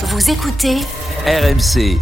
Vous écoutez RMC.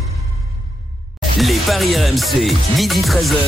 Les paris RMC, midi 13h.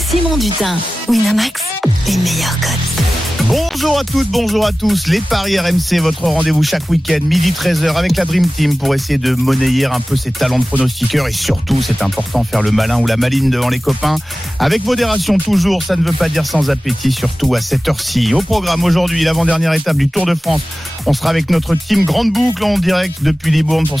Simon Dutin, Winamax, les meilleurs codes. Bonjour à toutes, bonjour à tous. Les Paris RMC, votre rendez-vous chaque week-end, midi 13h avec la Dream Team pour essayer de monnayer un peu ses talents de pronostiqueur et surtout, c'est important, faire le malin ou la maline devant les copains. Avec modération toujours, ça ne veut pas dire sans appétit, surtout à cette heure-ci. Au programme aujourd'hui, l'avant-dernière étape du Tour de France. On sera avec notre team Grande Boucle en direct depuis Libourne pour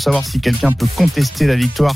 savoir si quelqu'un peut contester la victoire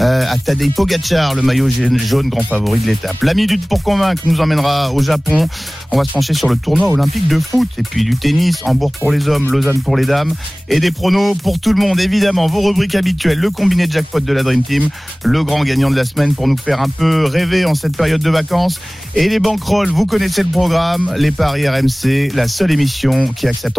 euh, à Tadej Pogacar, le maillot jaune grand favori de l'étape. La minute pour convaincre nous emmènera au Japon. On va se pencher sur le tournoi olympique de foot et puis du tennis, Hambourg pour les hommes, Lausanne pour les dames et des pronos pour tout le monde. Évidemment, vos rubriques habituelles, le combiné de jackpot de la Dream Team, le grand gagnant de la semaine pour nous faire un peu rêver en cette période de vacances et les banquerolles. Vous connaissez le programme, les paris RMC, la seule émission qui accepte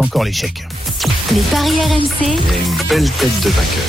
encore l'échec. Les paris RMC, une belle tête de vainqueur.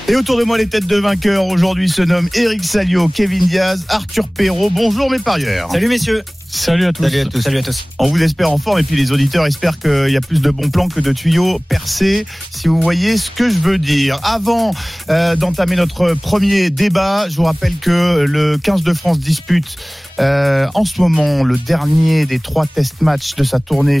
Et autour de moi, les têtes de vainqueurs aujourd'hui se nomment Eric Salio, Kevin Diaz, Arthur Perrault. Bonjour mes parieurs. Salut messieurs. Salut à tous. Salut à tous. Salut à tous. On vous espère en forme et puis les auditeurs espèrent qu'il y a plus de bons plans que de tuyaux percés, si vous voyez ce que je veux dire. Avant euh, d'entamer notre premier débat, je vous rappelle que le 15 de France dispute euh, en ce moment le dernier des trois test matchs de sa tournée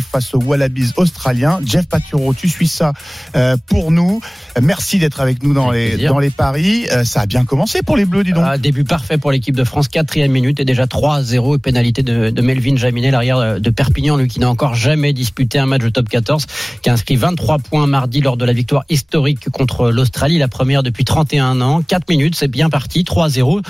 face aux Wallabies australiens. Jeff Paturo, tu suis ça euh, pour nous. Merci d'être avec nous dans Avec les, plaisir. dans les paris. Euh, ça a bien commencé pour les Bleus, dis donc. Ah, début parfait pour l'équipe de France, quatrième minute et déjà 3-0 et pénalité de, de Melvin Jaminet, l'arrière de Perpignan, lui qui n'a encore jamais disputé un match de top 14, qui a inscrit 23 points mardi lors de la victoire historique contre l'Australie, la première depuis 31 ans. 4 minutes, c'est bien parti, 3-0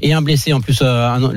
et un blessé en plus, euh,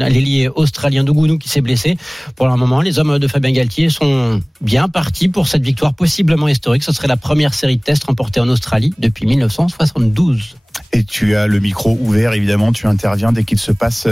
un- l'ailier australien Dougounou qui s'est blessé. Pour le moment, les hommes de Fabien Galtier sont bien partis pour cette victoire possiblement historique. Ce serait la première série de tests remportée en Australie depuis 1972. Et tu as le micro ouvert, évidemment, tu interviens dès qu'il se passe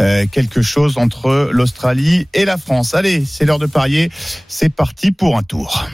euh, quelque chose entre l'Australie et la France. Allez, c'est l'heure de parier, c'est parti pour un tour.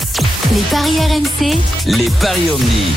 les paris RMC, Les paris Omni.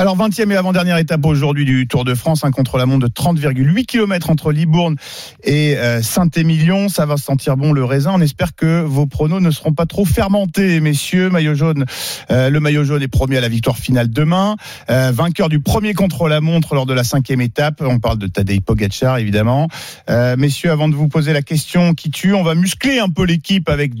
Alors, 20e et avant-dernière étape aujourd'hui du Tour de France, un contre-la-montre de 30,8 km entre Libourne et euh, Saint-Émilion. Ça va sentir bon le raisin. On espère que vos pronos ne seront pas trop fermentés, messieurs. Maillot jaune, euh, le maillot jaune est promis à la victoire finale demain. Euh, vainqueur du premier contre-la-montre lors de la cinquième étape. On parle de Tadej Pogacar, évidemment. Messieurs, avant de vous poser la question qui tue, on va muscler un peu l'équipe avec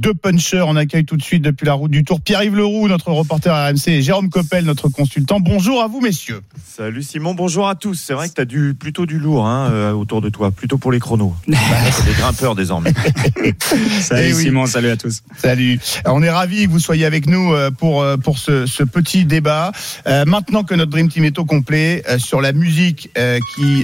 deux punchers. On accueille tout de suite depuis la route du Tour Pierre-Yves Leroux, notre reporter RMC, et Jérôme Coppel, notre consultant. Bonjour à vous, messieurs. Salut Simon, bonjour à tous. C'est vrai que tu as du, plutôt du lourd hein, euh, autour de toi, plutôt pour les chronos. C'est des grimpeurs désormais. Salut, Eh oui. Simon, salut à tous. Salut. Alors, on est ravis que vous soyez avec nous euh, pour euh, pour ce, ce petit débat. Euh, maintenant que notre Dream Team est au complet euh, sur la musique euh, qui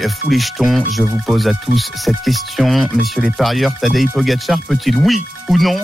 fout les jetons, je vous pose à tous cette question, messieurs les parieurs. Tadej Pogacar peut-il, oui ou non,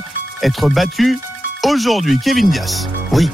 être battu aujourd'hui? Kevin Dias. Oui.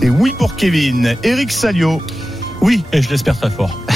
C'est oui pour Kevin. Eric Salio. Oui, et je l'espère très fort.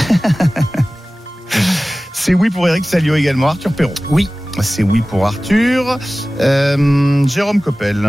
C'est oui pour Eric Salio également. Arthur Perron. Oui. C'est oui pour Arthur. Euh, Jérôme Coppel.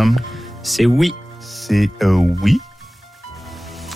C'est oui. C'est euh, oui.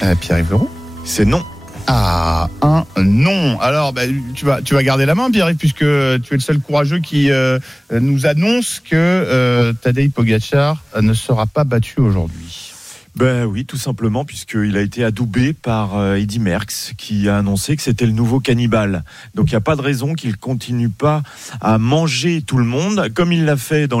Euh, Pierre-Yves Leroux. C'est non. Ah, un non. Alors, bah, tu, vas, tu vas garder la main, Pierre, puisque tu es le seul courageux qui euh, nous annonce que euh, Tadej Pogacar ne sera pas battu aujourd'hui. Ben oui, tout simplement, puisqu'il a été adoubé par euh, Eddy Merckx, qui a annoncé que c'était le nouveau cannibale. Donc il n'y a pas de raison qu'il continue pas à manger tout le monde, comme il l'a fait dans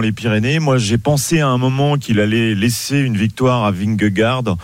les Pyrénées. Moi, j'ai pensé à un moment qu'il allait laisser une victoire à Vingegaard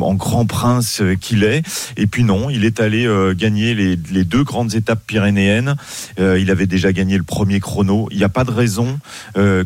en grand prince euh, qu'il est. Et puis non, il est allé euh, gagner les, deux grandes étapes pyrénéennes. Euh, il avait déjà gagné le premier chrono. Il n'y a pas de raison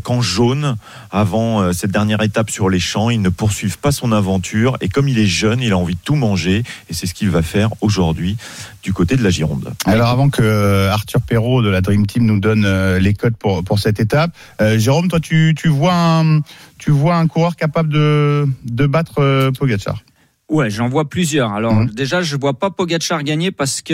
qu'en jaune, avant cette dernière étape sur les champs, il ne poursuive pas son aventure. Et comme il est jeune, il a envie de tout manger. Et c'est ce qu'il va faire aujourd'hui du côté de la Gironde. Alors, avant que Arthur Perrault de la Dream Team nous donne les codes pour, cette étape, Jérôme, toi, tu, vois un, tu vois un coureur capable de, de battre Pogacar? Ouais, j'en vois plusieurs. Alors Mhm. déjà, je vois pas Pogacar gagner parce que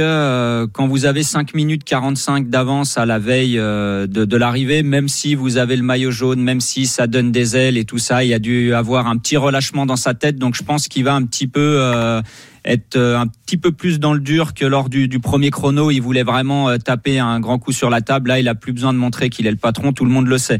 euh, quand vous avez 5 minutes 45 d'avance à la veille euh, de, de l'arrivée, même si vous avez le maillot jaune, même si ça donne des ailes et tout ça, il y a dû avoir un petit relâchement dans sa tête. Donc je pense qu'il va un petit peu euh, être euh, un petit peu plus dans le dur que lors du, du premier chrono. Il voulait vraiment euh, taper un grand coup sur la table. Là, il a plus besoin de montrer qu'il est le patron. Tout le monde le sait.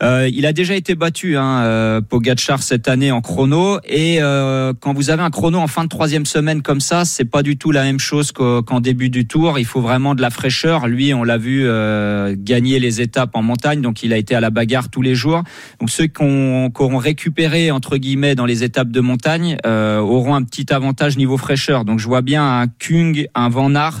Euh, il a déjà été battu, hein, euh, Pogacar cette année en chrono. Et euh, quand vous avez un chrono en fin de troisième semaine comme ça, c'est pas du tout la même chose qu'en début du Tour. Il faut vraiment de la fraîcheur. Lui, on l'a vu euh, gagner les étapes en montagne, donc il a été à la bagarre tous les jours. Donc ceux qui ont, qui auront récupéré entre guillemets dans les étapes de montagne euh, auront un petit avantage niveau fraîcheur. Donc je vois bien un Kung, un Van Aert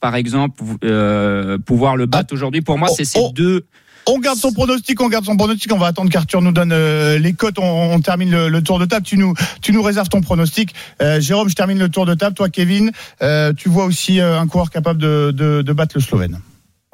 par exemple euh, pouvoir le battre aujourd'hui. Pour moi, oh, c'est ces oh. deux. On garde son pronostic, on garde son pronostic. On va attendre qu'Arthur nous donne euh, les cotes. On, termine le, tour de table. Tu nous, tu nous réserves ton pronostic. Euh, Jérôme, je termine le tour de table. Toi, Kevin, euh, tu vois aussi un coureur capable de battre le Slovène.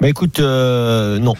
Bah écoute, euh, non,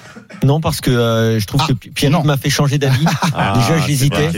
non parce que euh, je trouve Ah, que Pierre non. m'a fait changer d'avis. Ah, Déjà, j'hésitais.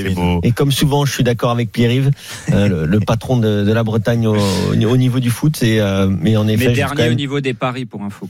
Et comme souvent, je suis d'accord avec Pierre-Yves, euh, le, le patron de, de la Bretagne au, au niveau du foot. Et, euh, mais en effet, Mais dernier au niveau des paris pour info.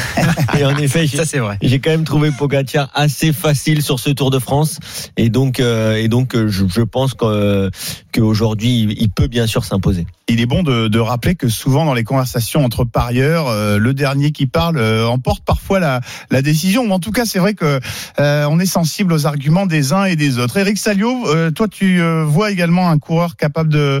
et en effet, j'ai- c'est vrai. j'ai quand même trouvé Pogacar assez facile sur ce Tour de France. Et donc, euh, et donc, je, je pense qu'aujourd'hui, il- il peut bien sûr s'imposer. Il est bon de, de rappeler que souvent dans les conversations entre parieurs, euh, le dernier qui parle euh, emporte parfois la, la décision. Mais en tout cas, c'est vrai que euh, on est sensible aux arguments des uns et des autres. Eric Salio, euh, toi, tu euh, vois également un coureur capable de,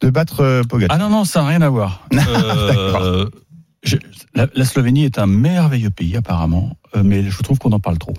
de battre Pogacar? Ah non, non, ça n'a rien à voir. Je- la, la Slovénie est un merveilleux pays apparemment, mais je trouve qu'on en parle trop.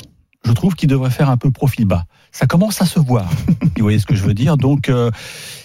Je trouve qu'il devrait faire un peu profil bas. Ça commence à se voir. Vous voyez ce que je veux dire? Donc,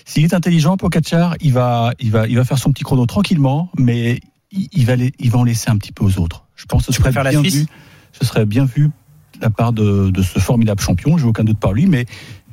s'il est intelligent, Pogacar, il va, il va, il va faire son petit chrono tranquillement, mais il, il va, les- il va en laisser un petit peu aux autres. Je pense que ce serait préfères la bien Suisse vu. Ce serait bien vu de la part de, de ce formidable champion. J'ai aucun doute par lui, mais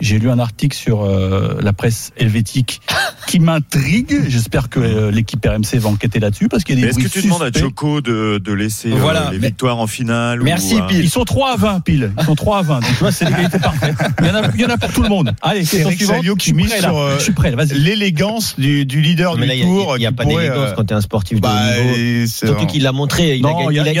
j'ai lu un article sur euh, la presse helvétique qui m'intrigue. J'espère que euh, l'équipe RMC va enquêter là-dessus parce qu'il y a des est-ce que tu demandes à suspects. Choco de, de laisser euh, les mais- victoires en finale Merci, ou, euh, Pile. Ils sont 3 à 20 pile. Ils sont 3 à 20. Donc tu vois, c'est l'égalité parfaite. Il y, en a, il y en a pour tout le monde. Allez, Eric suivante. Salio qui Je suis mise sur, euh, Je suis prêt. L'élégance du, du leader Mais là, du il n'y a, tour. il y a pas pourrait, d'élégance quand tu es un sportif de bah, haut niveau. c'est- Surtout qu'il l'a montré. Il Non, y, a, il a- il y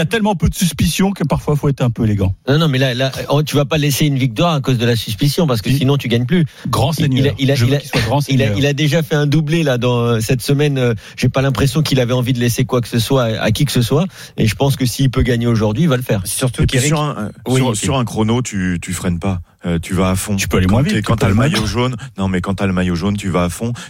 a tellement peu de suspicion que parfois, il faut être un peu élégant. Non, non, mais là, là, oh, tu vas pas laisser une victoire à cause de la suspicion, parce que sinon tu gagnes plus. Grand Il- seigneur. il a- il il grand seigneur. déjà fait un doublé là dans cette semaine. euh, J'ai pas l'impression qu'il avait envie de laisser quoi que ce soit à, à qui que ce soit. Et je pense que s'il peut gagner aujourd'hui, il va le faire. Surtout sur un, euh, Oui, sur, ok. sur un chrono, tu, tu freines pas. Euh, tu vas à fond. Tu peux aller quand moins vite, Quand t'as le maillot jaune, non mais quand t'as le maillot jaune, tu vas à fond.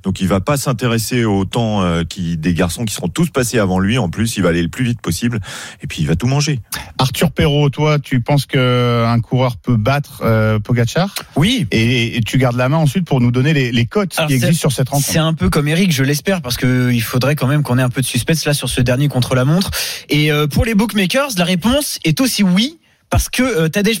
Donc il va pas s'intéresser au temps euh, qui des garçons qui seront tous passés avant lui. En plus, il va aller le plus vite possible. Et puis il va tout manger. Arthur Perrault, toi, tu penses qu'un coureur peut battre euh, Pogacar? Oui. et, et tu gardes la main ensuite pour nous donner les, les cotes qui existent sur cette rencontre. C'est un peu comme Eric, je l'espère, parce que il faudrait quand même qu'on ait un peu de suspense là sur ce dernier contre la montre. Et euh, pour les bookmakers, la réponse est aussi oui. Parce que euh, Tadej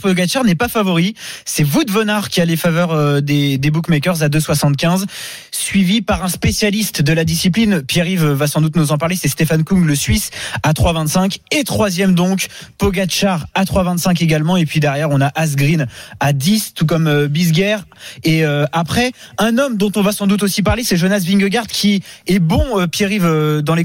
Pogacar n'est pas favori, c'est Wout van Aert qui a les faveurs euh, des, des bookmakers à 2,75, suivi par un spécialiste de la discipline. Pierre-Yves va sans doute nous en parler, c'est Stéphane Kung, le Suisse, à 3,25 et troisième donc Pogacar à 3,25 également. Et puis derrière on a Asgreen à 10, tout comme euh, Bisguer. Et euh, après un homme dont on va sans doute aussi parler, c'est Jonas Vingegaard qui est bon, euh, Pierre-Yves, euh, dans les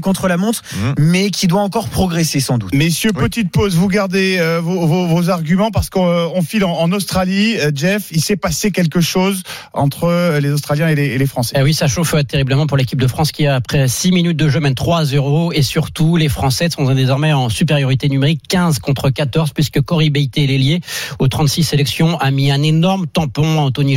contre-la-montre, Mhm. mais qui doit encore progresser sans doute. Messieurs, Oui. petite pause. Vous gardez euh, vos, vos- arguments parce qu'on euh, file en, Australie. Euh, Jeff, il s'est passé quelque chose entre euh, les Australiens et les, Français. Eh oui, ça chauffe terriblement pour l'équipe de France qui, après 6 minutes de jeu, mène 3 à 0. Et surtout, les Français sont désormais en supériorité numérique 15 contre 14, puisque Cory Beité, l'ailier, aux 36 sélections, a mis un énorme tampon à Anthony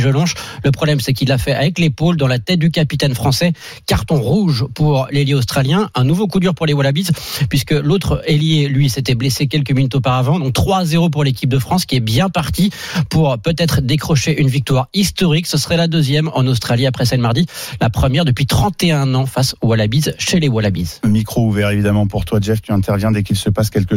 Gelonche. Le problème, c'est qu'il l'a fait avec l'épaule dans la tête du capitaine français. Carton rouge pour l'ailier australien. Un nouveau coup dur pour les Wallabies, puisque l'autre ailier, lui, s'était blessé quelques minutes auparavant. Donc 3 à 0 pour l'équipe de France, qui est bien partie pour peut-être décrocher une victoire historique. Ce serait la deuxième en Australie après celle mardi. La première depuis 31 ans face aux Wallabies, chez les Wallabies. Micro ouvert évidemment pour toi, Jeff. Tu interviens dès qu'il se passe quelque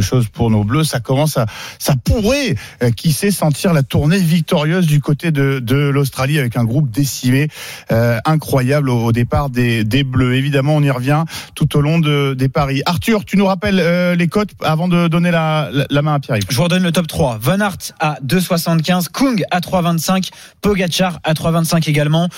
chose pour nos Bleus. Ça commence à, ça pourrait, euh, qui sait, sentir la tournée victorieuse du côté de, de l'Australie avec un groupe décimé, euh, incroyable au, au départ des, des Bleus. Évidemment, on y revient tout au long de, des paris. Arthur, tu nous rappelles euh, les cotes avant de donner la, la, la main à Pierre. Je vous redonne le top 3. Van Aert à 2,75, Kung à 3,25, Pogacar à 3,25 également.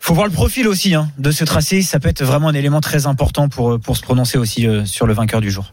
Faut voir le profil aussi hein, de ce tracé. Ça peut être vraiment un élément très important pour, pour se prononcer aussi euh, sur le vainqueur du jour.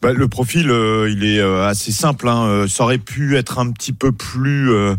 Bah, le profil, euh, il est euh, assez simple. Hein. Euh, Ça aurait pu être un petit peu plus euh,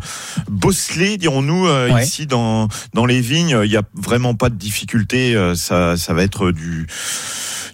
bosselé, dirons-nous, euh, Ouais. ici dans dans les vignes. Il n'y a vraiment pas de difficulté. Euh, Ça, ça va être du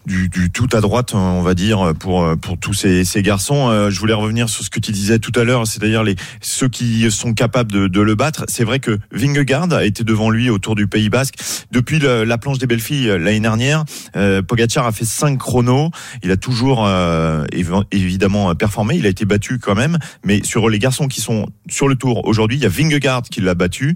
du, du tout à droite, on va dire, pour pour tous ces, ces garçons. Euh, je voulais revenir sur ce que tu disais tout à l'heure, c'est-à-dire les ceux qui sont capables de, de le battre. C'est vrai que Vingegaard a été devant lui autour du Pays Basque depuis le- la planche des belles filles euh, l'année dernière. Euh, Pogacar a fait cinq chronos. Il a toujours euh, évi- évidemment performé. Il a été battu quand même, mais sur les garçons qui sont sur le tour aujourd'hui, il y a Vingegaard qui l'a battu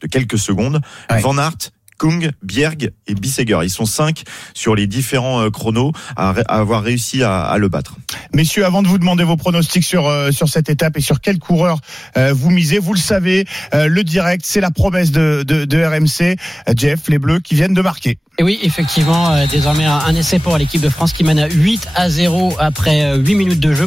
de quelques secondes. Ouais. Van Aert. Kung, Bjerg et Bissegger. Ils sont cinq sur les différents euh, chronos à, avoir réussi à, à le battre. Messieurs, avant de vous demander vos pronostics sur euh, sur cette étape et sur quel coureur euh, vous misez, vous le savez, euh, le direct, c'est la promesse de, de, de RMC. Euh, Jeff, les Bleus qui viennent de marquer. Et oui, effectivement, euh, désormais un, un essai pour l'équipe de France qui mène à 8 à 0 après euh, 8 minutes de jeu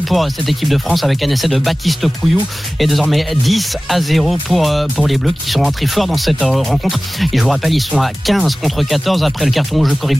pour cette équipe de France avec un essai de Baptiste Pouillou et désormais 10 à 0 pour, euh, pour les Bleus qui sont rentrés forts dans cette euh, rencontre. Et je vous rappelle, ils sont à 15 contre 14 après le carton rouge de Cory.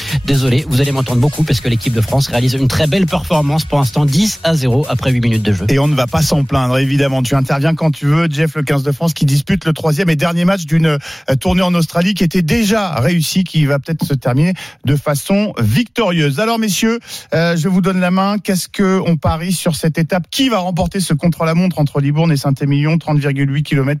Désolé, vous allez m'entendre beaucoup parce que l'équipe de France réalise une très belle performance pour l'instant 10 à 0 après 8 minutes de jeu. Et on ne va pas s'en plaindre, évidemment. Tu interviens quand tu veux, Jeff, le 15 de France, qui dispute le troisième et dernier match d'une euh, tournée en Australie qui était déjà réussie, qui va peut-être se terminer de façon victorieuse. Alors, messieurs, euh, je vous donne la main. Qu'est-ce que on parie sur cette étape? Qui va remporter ce contre-la-montre entre Libourne et Saint-Émilion? 30,8 km,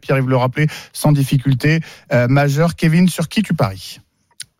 Pierre-Yves le rappelait, sans difficulté euh, majeure. Kevin, sur qui tu paries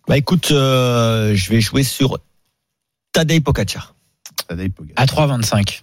Bah écoute, euh, je vais jouer sur Tadej Pogacar. Tadej Pogacar. À 3,25.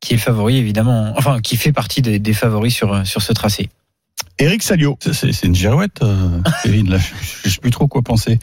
Qui est favori, évidemment. Enfin, qui fait partie des, des favoris sur, sur ce tracé. Eric Salio. C'est- une girouette, euh, Kevin. Là, je, je sais plus trop quoi penser.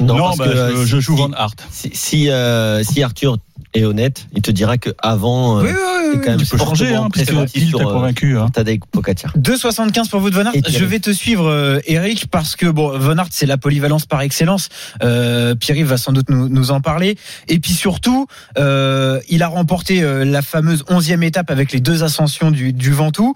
Non, parce bah, que, je, je joue si- Van Hart. Si, si, euh, si Arthur est honnête, il te dira que avant, euh, c'est quand même Tu peux changer, hein, parce que pressenti il t'a sur euh, convaincu. Hein. Tadej Pogacar. 2,75 pour vous de. Et Thierry. Je vais te suivre, euh, Eric, parce que bon, Von Aert, c'est la polyvalence par excellence. Euh, Pierre-Yves va sans doute nous, nous en parler. Et puis surtout, euh, il a remporté la fameuse onzième étape avec les deux ascensions du, du Ventoux.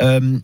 Euh,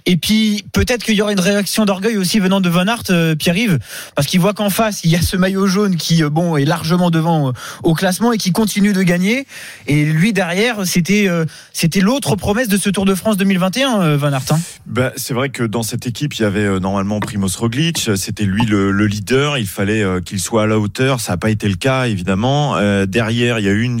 et puis peut-être qu'il y aura une réaction d'orgueil aussi venant de Von Aert, euh, Pierre-Yves, parce qu'il voit qu'en face il y a ce maillot jaune qui euh, bon est largement devant euh, au classement et qui continue de gagner. Et lui derrière, c'était c'était l'autre promesse de ce Tour de France 2021, euh, Van Aert. hein. Ben, c'est vrai que dans cette équipe, il y avait normalement Primoz Roglic. C'était lui le, le leader. Il fallait qu'il soit à la hauteur. Ça n'a pas été le cas, évidemment. Derrière, il y a eu une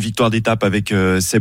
victoire d'étape avec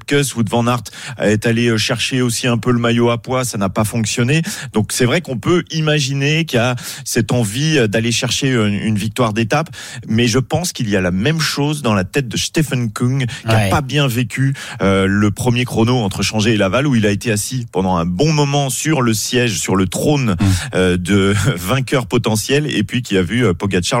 Kuss. Wout van Aert est allé chercher aussi un peu le maillot à poids. Ça n'a pas fonctionné. Donc c'est vrai qu'on peut imaginer qu'il y a cette envie euh, d'aller chercher une, une victoire d'étape. Mais je pense qu'il y a la même chose dans la tête de Stephen Kung, qui Ouais. a pas bien vécu euh, le premier chrono entre Changé et Laval, où il a été assis pendant un bon moment sur le siège, sur le trône euh, de vainqueur potentiel, et puis qui a vu euh, Pogacar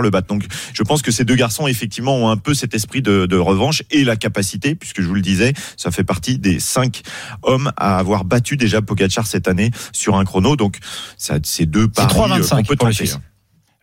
le battre. Donc, je pense que ces deux garçons effectivement ont un peu cet esprit de, de revanche et la capacité, puisque je vous le disais, ça fait partie des cinq hommes à avoir battu déjà Pogacar cette année sur un chrono. Donc, ça, c'est deux paris euh, 3,25 qu'on peut tenter.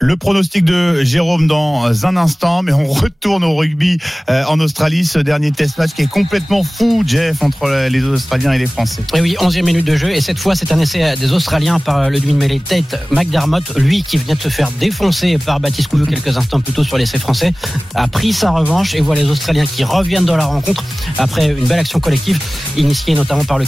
Le pronostic de Jérôme dans un instant, mais on retourne au rugby euh, en Australie, ce dernier test match qui est complètement fou, Jeff, entre les Australiens et les Français. Et oui, 11e minute de jeu. Et cette fois, c'est un essai des Australiens par le demi-mêlée Tate McDermott. Lui qui venait de se faire défoncer par Baptiste Couillou quelques instants plus tôt sur l'essai français, a pris sa revanche et voit les Australiens qui reviennent dans la rencontre après une belle action collective, initiée notamment par le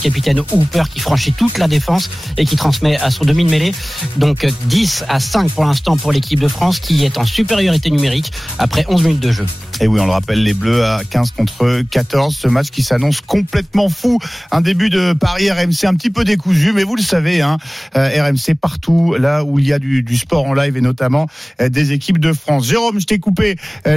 capitaine Hooper qui franchit toute la défense et qui transmet à son demi-mêlée. Donc 10 à 5 pour l'instant pour l'équipe de France qui est en supériorité numérique après 11 minutes de jeu. Et oui, on le rappelle, les Bleus à 15 contre 14, ce match qui s'annonce complètement fou. Un début de Paris RMC un petit peu décousu, mais vous le savez, hein, euh, RMC partout, là où il y a du, sport en live et notamment euh, des équipes de France. Jérôme, je t'ai coupé euh,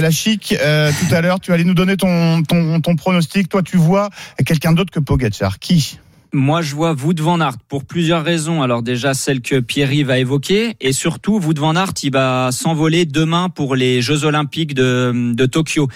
la chic tout à l'heure. Tu allais nous donner ton, ton, ton pronostic. Toi, tu vois quelqu'un d'autre que Pogacar. Qui? Moi, je vois Wout van Aert pour plusieurs raisons. Alors déjà, celle que Pierre-Yves a évoquée. Et surtout, Wout van Aert, il va s'envoler demain pour les Jeux Olympiques de Tokyo.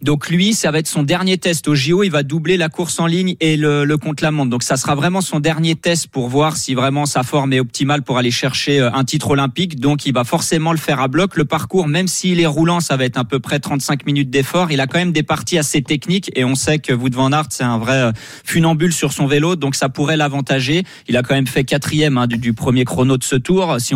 Donc lui, ça va être son dernier test au JO. Il va doubler la course en ligne et le, le contre-la-montre. Donc ça sera vraiment son dernier test pour voir si vraiment sa forme est optimale pour aller chercher euh, un titre olympique. Donc il va forcément le faire à bloc. Le parcours, même s'il est roulant, ça va être à peu près 35 minutes d'effort. Il a quand même des parties assez techniques et on sait que Wout van Aert, c'est un vrai euh, funambule sur son vélo. Donc ça pourrait l'avantager. Il a quand même fait quatrième hein, du, du premier chrono de ce tour. Si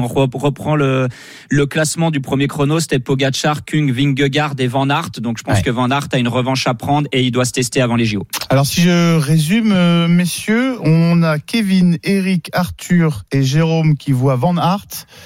on re- reprend le, le classement du premier chrono, c'était Pogacar, Kung, Vingegaard et Van Aert. Donc je pense Ouais. que Van Aert a une revanche à prendre et il doit se tester avant les JO. Alors si je résume, euh, messieurs, on a Kevin, Eric, Arthur et Jérôme qui voient Van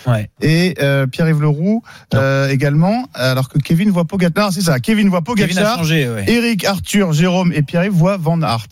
Ouais. et euh, Pierre-Yves Leroux euh, également, alors que Kevin voit Pogacar. C'est ça, Kevin voit Kevin a Pogacar, changé, ouais. Eric, Arthur, Jérôme et Pierre-Yves voient Van Aert.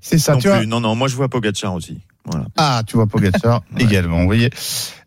C'est ça, non, tu vois non, non, moi je vois Pogacar aussi. Voilà. Ah, tu vois Pogacar Ouais. également, vous voyez.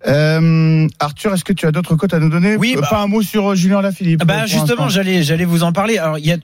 Euh, Arthur, est-ce que tu as d'autres cotes à nous donner Oui, Euh, bah- Pas un mot sur euh, Julien Lafilippe. Ah Bah justement, j'allais j'allais vous en parler. Alors il y a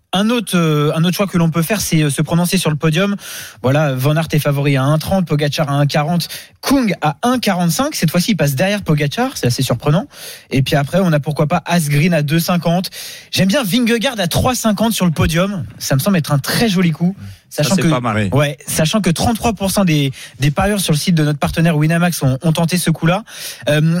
un autre euh, un autre choix que l'on peut faire, c'est se prononcer sur le podium. Voilà, Van Aert est favori à 1,30, Pogacar à 1,40, Kung à 1,45. Cette fois-ci, il passe derrière Pogacar, c'est assez surprenant. Et puis après, on a pourquoi pas Asgreen à 2,50. J'aime bien Vingegaard à 3,50 sur le podium. Ça me semble être un très joli coup, sachant que pas mal. Oui. Ouais, sachant que 33% des, des parieurs sur le site de notre partenaire Winamax ont, ont tenté ce coup-là. Euh,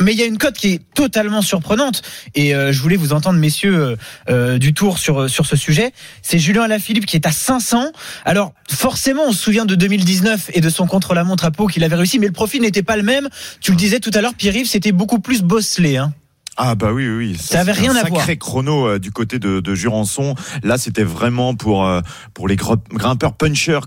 mais il y a une cote qui est totalement surprenante et euh, je voulais vous entendre, messieurs, euh, euh, du tour sur, sur ce sujet. C'est Julien Alaphilippe qui est à 500. Alors forcément, on se souvient de 2019 et de son contre-la-montre à Pau qu'il avait réussi, mais le profil n'était pas le même. Tu le disais tout à l'heure, Pierre-Yves, c'était beaucoup plus bosselé. Hein. Ah bah oui, oui, oui. Ça avait c'était rien un à voir. Sacré chrono euh, du côté de, de Jurançon. Là, c'était vraiment pour euh, pour les gr- grimpeurs punchers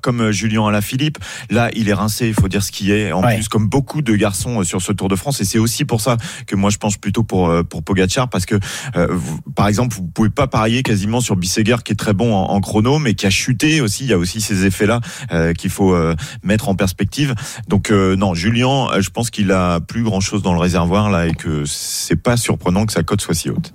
comme euh, Julien Alaphilippe. Là, il est rincé, il faut dire ce qui est. En Ouais. plus, comme beaucoup de garçons euh, sur ce Tour de France, et c'est aussi pour ça que moi je penche plutôt pour pour Pogacar parce que euh, vous- par exemple, vous pouvez pas parier quasiment sur Bisseguer qui est très bon en, en chrono, mais qui a chuté aussi. Il y a aussi ces effets-là euh, qu'il faut euh, mettre en perspective. Donc euh, non, Julien, je pense qu'il a plus grand chose dans le réservoir là et que c'est pas surprenant que sa cote soit si haute.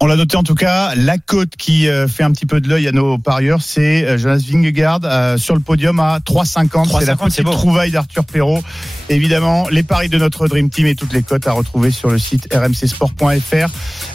On l'a noté en tout cas, la cote qui euh, fait un petit peu de l'œil à nos parieurs, c'est euh, Jonas Vingegaard euh, sur le podium à 3,50. C'est la 3,50, c'est petite trouvaille d'Arthur Perrault. Évidemment, les paris de notre Dream Team et toutes les cotes à retrouver sur le site rmcsport.fr.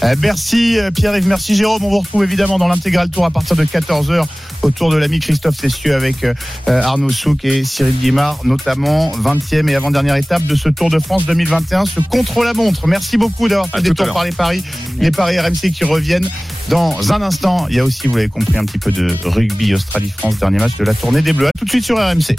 Euh, merci euh, Pierre-Yves, merci Jérôme. On vous retrouve évidemment dans l'intégral tour à partir de 14h autour de l'ami Christophe Cessieux avec euh, Arnaud Souk et Cyril Guimard, notamment 20e et avant-dernière étape de ce Tour de France 2021, ce contre-la-montre. Merci beaucoup d'avoir fait À des tours par les paris, les paris RMC qui reviennent dans un instant. Il y a aussi, vous l'avez compris, un petit peu de rugby Australie-France, dernier match de la tournée des Bleus. À tout de suite sur RMC.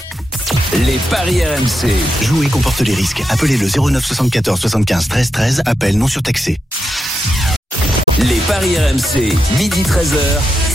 Les paris RMC. Jouer comporte les risques. Appelez le 09 74 75 13 13. Appel non surtaxé. Les paris RMC. Midi 13h.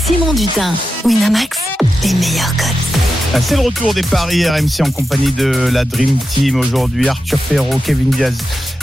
Simon Dutin, Winamax, les meilleurs cotes. Ah, C'est le retour des paris RMC en compagnie de la Dream Team aujourd'hui. Arthur Perrault, Kevin Diaz,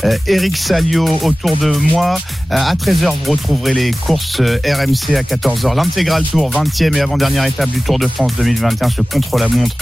euh, Eric Salio autour de moi. Euh, à 13h, vous retrouverez les courses euh, RMC à 14h. L'intégral tour, 20e et avant-dernière étape du Tour de France 2021, ce contre-la-montre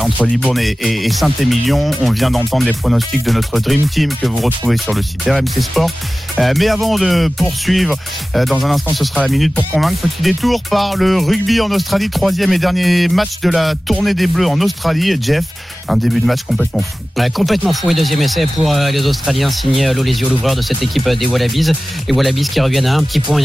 entre Libourne et Saint-Émilion. On vient d'entendre les pronostics de notre Dream Team que vous retrouvez sur le site RMC Sport. Euh, mais avant de poursuivre, euh, dans un instant, ce sera la minute pour convaincre. Petit détour par le rugby en Australie, troisième et dernier match de la tournée des Bleus en Australie. Jeff, un début de match complètement fou. Complètement fou et deuxième essai pour euh, les Australiens signé Lolesio, l'ouvreur de cette équipe des Wallabies. Les Wallabies qui reviennent à un petit point, une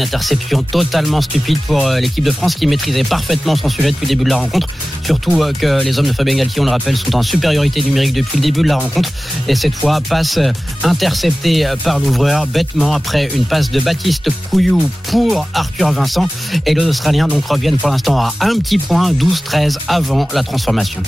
interception totalement stupide pour l'équipe de France qui maîtrisait parfaitement son sujet depuis le début de la rencontre. Surtout que les hommes de Fabien Galtier, on le rappelle, sont en supériorité numérique depuis le début de la rencontre. Et cette fois, passe interceptée par l'ouvreur après une passe de Baptiste Couillou pour Arthur Vincent. Et les Australiens donc reviennent pour l'instant à un petit point, 12-13 avant la transformation.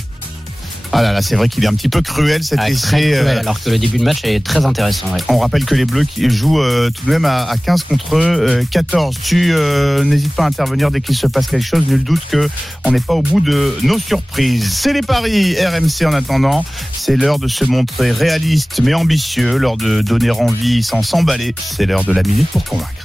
Ah là là, c'est vrai qu'il est un petit peu cruel cet Ah, très essai. cruel, euh, alors que le début de match est très intéressant. ouais. On rappelle que les Bleus qui jouent euh, tout de même à, à 15 contre euh, 14. Tu euh, n'hésites pas à intervenir dès qu'il se passe quelque chose. Nul doute que on n'est pas au bout de nos surprises. C'est les paris RMC en attendant. C'est l'heure de se montrer réaliste mais ambitieux, l'heure de donner envie sans s'emballer. C'est l'heure de la minute pour convaincre.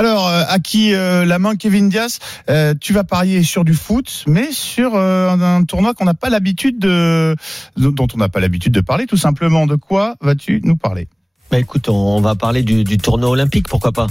Alors, euh, à qui euh, la main, Kevin Diaz Euh, Tu vas parier sur du foot, mais sur euh, un, tournoi qu'on n'a pas l'habitude de, dont on n'a pas l'habitude de parler. Tout simplement, de quoi vas-tu nous parler? Bah écoute, on, on va parler du, du tournoi olympique, pourquoi pas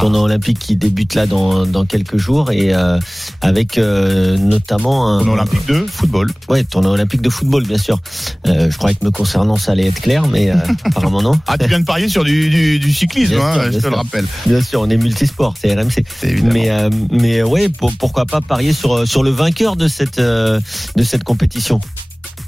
Tournoi olympique qui débute là dans, dans quelques jours et euh, avec euh, notamment un Tournoi olympique de football. Ouais, tournoi olympique de football, bien sûr. Euh, je croyais que me concernant, ça allait être clair, mais euh, apparemment non. Ah, tu viens de parier sur du, du, du cyclisme, hein, sûr, je te le rappelle. Bien sûr, on est multisport, c'est RMC. Mais euh, mais ouais, pour- pourquoi pas parier sur sur le vainqueur de cette euh, de cette compétition.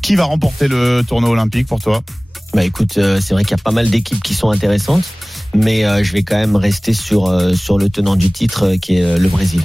Qui va remporter le tournoi olympique pour toi? Bah écoute, euh, c'est vrai qu'il y a pas mal d'équipes qui sont intéressantes, mais euh, je vais quand même rester sur euh, le tenant du titre qui est le Brésil.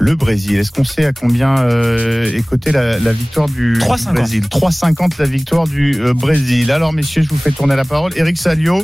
Le Brésil. Est-ce qu'on sait à combien euh, est cotée la, la victoire du 3,50. Brésil? 3,50 la victoire du euh, Brésil. Alors messieurs, je vous fais tourner la parole. Eric Salio,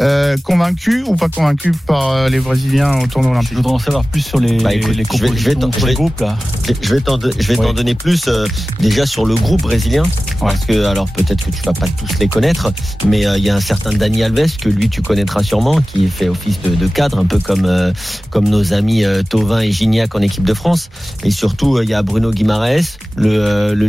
euh, convaincu ou pas convaincu par euh, les Brésiliens au tournoi Je olympique voudrais en savoir plus sur les, Bah, écoute, les je je vais sur je les groupes là. Je vais t'en je vais t'en Oui. donner plus euh, déjà sur le groupe brésilien parce que alors peut-être que tu vas pas tous les connaître mais euh, il y a un certain Dani Alves que lui tu connaîtras sûrement qui fait office de, de cadre un peu comme euh, comme nos amis euh, Tovin et Gignac en équipe de France et surtout euh, il y a Bruno Guimaraes le, euh, le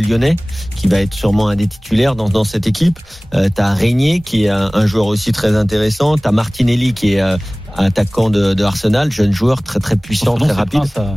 lyonnais qui va être sûrement un des titulaires dans, dans cette équipe euh, t'as Régnier qui est un, un joueur aussi très intéressant t'as Martinelli qui est euh, attaquant de, de Arsenal jeune joueur très très puissant très rapide Prince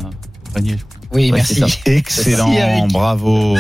Régnier. Oui, Ouais, merci. Excellent, bravo.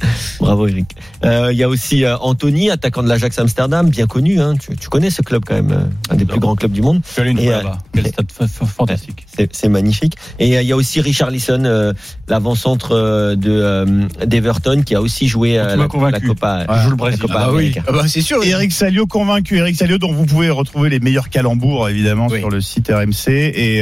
Bravo Eric. Euh, Il y a aussi euh, Anthony, attaquant de l'Ajax Amsterdam, bien connu. Hein. Tu, tu connais ce club quand même, euh, un des plus grands clubs du monde. Je une Et, fois euh, là-bas. Quel stade fa- fa- fantastique. C'est c'est magnifique. Et euh, il y a aussi Richard Lisson, euh, l'avant-centre de euh, d'Everton, qui a aussi joué tu m'as la, convaincu. la Copa, Je joue le Brésil. Copa Ah bah oui. Ah bah, c'est sûr. Eric Salio convaincu. Eric Salio dont vous pouvez retrouver les meilleurs calembours évidemment Oui. sur le site RMC et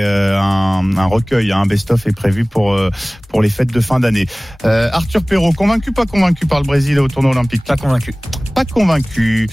euh, un, un recueil, hein, un best-of est prévu pour euh, pour les fêtes de fin d'année. Euh, Arthur Perrault, convaincu pas convaincu par le Brésil au tournoi olympique Pas convaincu. Pas convaincu.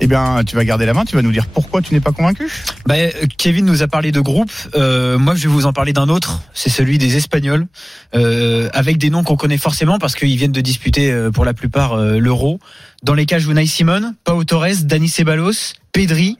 Eh bien, tu vas garder la main. Tu vas nous dire pourquoi tu n'es pas convaincu. Bah, euh, Kevin nous a parlé de groupe. Euh, moi, je vais vous en parler d'un autre. C'est celui des Espagnols, euh, avec des noms qu'on connaît forcément parce qu'ils viennent de disputer pour la plupart euh, l'Euro. Dans les cas, Unai Simon, Pau Torres, Dani Ceballos, Pedri,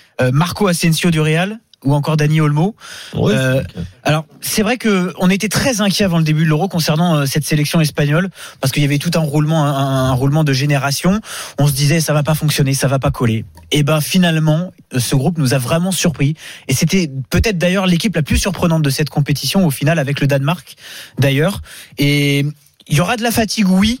Marco Asensio du Real ou encore Dani Olmo. Euh, Alors, c'est vrai que on était très inquiet avant le début de l'Euro concernant euh, cette sélection espagnole parce qu'il y avait tout un roulement, un, un roulement de génération. On se disait ça va pas fonctionner, ça va pas coller. Et ben finalement, euh, ce groupe nous a vraiment surpris. Et c'était peut-être d'ailleurs l'équipe la plus surprenante de cette compétition au final avec le Danemark d'ailleurs. Et il y aura de la fatigue, oui.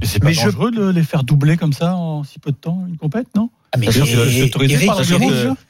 Mais c'est pas Mais je- dangereux de les faire doubler comme ça en si peu de temps, une compète, non? Ah, mais Eric,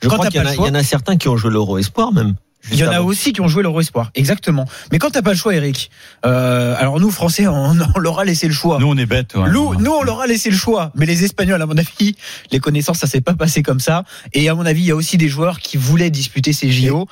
je crois qu'il y, en a- le choix- il y en a certains qui ont joué l'Euro Espoir même. Il y en a aussi qui ont joué l'Euro Espoir, exactement. Mais quand t'as pas le choix, Eric, euh, alors nous Français, on, on leur a laissé le choix. Nous, on est bêtes. ouais. Nous, nous, on leur a laissé le choix. Mais les Espagnols, à mon avis, les connaissances, ça s'est pas passé comme ça. Et à mon avis, il y a aussi des joueurs qui voulaient disputer ces JO.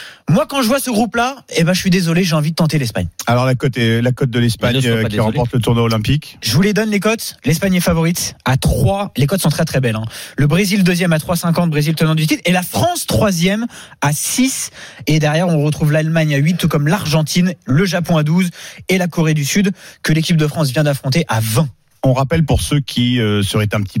Moi, quand je vois ce groupe-là, eh ben, je suis désolé, j'ai envie de tenter l'Espagne. Alors la cote est la cote de l'Espagne euh, qui désolé. remporte le tournoi olympique. Je vous les donne les cotes. L'Espagne est favorite à 3. Les cotes sont très très belles. hein. Le Brésil deuxième à 3,50, Brésil tenant du titre. Et la France troisième à 6. Et derrière, on retrouve l'Allemagne à 8, tout comme l'Argentine, le Japon à 12 et la Corée du Sud que l'équipe de France vient d'affronter à 20. On rappelle pour ceux qui euh, seraient un petit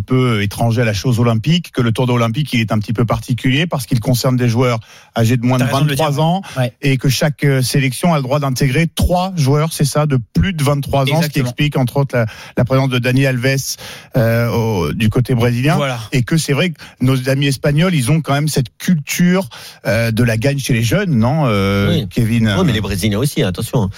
peu étrangers à la chose olympique que le tournoi olympique il est un petit peu particulier parce qu'il concerne des joueurs âgés de moins de T'as raison de le 23 dire, ans ouais. et que chaque euh, sélection a le droit d'intégrer trois joueurs, c'est ça, de plus de 23 ans, ce qui explique entre autres la, la présence de Dani Alves euh, au- du côté brésilien. Voilà. Et que c'est vrai que nos amis espagnols, ils ont quand même cette culture euh, de la gagne chez les jeunes, non, euh, Oui. Kevin? Oui, mais les Brésiliens aussi, attention.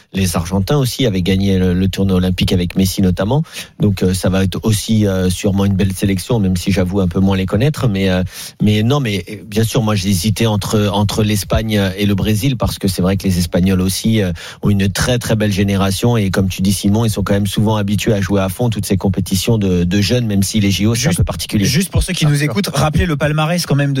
Les Argentins aussi avaient gagné le, le tournoi olympique avec Messi notamment. Donc euh, ça va être aussi euh, sûrement une belle sélection, même si j'avoue un peu moins les connaître. Mais euh, mais non, mais bien sûr, moi j'ai hésité entre entre l'Espagne et le Brésil parce que c'est vrai que les Espagnols aussi euh, ont une très très belle génération et comme tu dis Simon, ils sont quand même souvent habitués à jouer à fond toutes ces compétitions de, de jeunes, même si les JO c'est un Juste- peu particulier. Juste pour ceux qui nous écoutent, rappelez le palmarès quand même de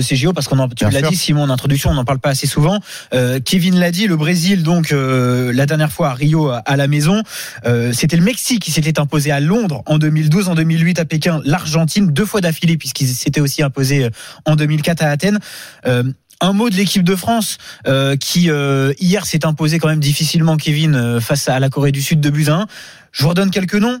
ces JO parce qu'on en, tu l'as dit Simon en introduction, on n'en parle pas assez souvent. Euh, Kevin l'a dit, le Brésil donc euh, la dernière fois à Rio à, à la maison, euh, c'était le Mexique qui s'était imposé à Londres en 2012, en 2008 à Pékin, l'Argentine deux fois d'affilée puisqu'ils s'étaient aussi imposés euh, en 2004 à Athènes. Euh, un mot de l'équipe de France euh, qui hier s'est imposé quand même difficilement Kevin face à la Corée du Sud de buts à 1. Je vous redonne quelques noms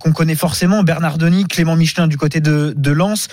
qu'on connaît forcément Bernard Denis, Clément Michelin du côté de, Lens,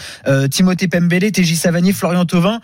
Timothée Pembele, TJ Savani, Florian Thauvin,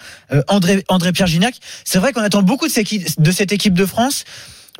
André Pierre Gignac. C'est vrai qu'on attend beaucoup de, équipe- de cette équipe de France.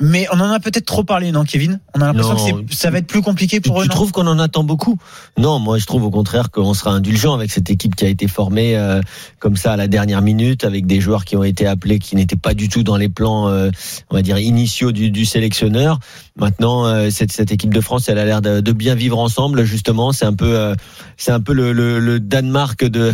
Mais on en a peut-être trop parlé, non, Kevin? On a l'impression que c'est- ça va être plus compliqué Tu, pour eux. tu non? trouves qu'on en attend beaucoup? Non, moi je trouve au contraire qu'on sera indulgent avec cette équipe qui a été formée euh, comme ça à la dernière minute, avec des joueurs qui ont été appelés qui n'étaient pas du tout dans les plans, euh, on va dire initiaux du, du sélectionneur. Maintenant, euh, cette, cette équipe de France, elle a l'air de, de bien vivre ensemble. Justement, c'est un peu, euh, c'est un peu le, le, le Danemark de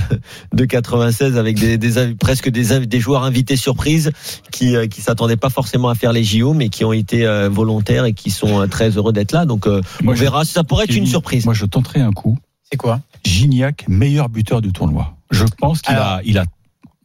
de 96 avec des, des presque des, des joueurs invités surprises qui euh, qui s'attendaient pas forcément à faire les JO, mais qui ont été euh, volontaires et qui sont euh, très heureux d'être là. Donc euh, Moi, on je- verra. Ça pourrait être une surprise. Moi, je tenterai un coup. C'est quoi? Gignac, meilleur buteur du tournoi. Je pense qu'il a, il a,